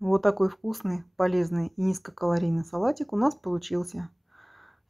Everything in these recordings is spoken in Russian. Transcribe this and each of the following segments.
Вот такой вкусный, полезный и низкокалорийный салатик у нас получился.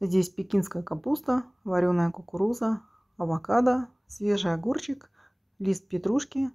Здесь пекинская капуста, вареная кукуруза, авокадо, свежий огурчик, лист петрушки,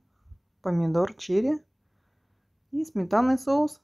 помидор черри и сметанный соус.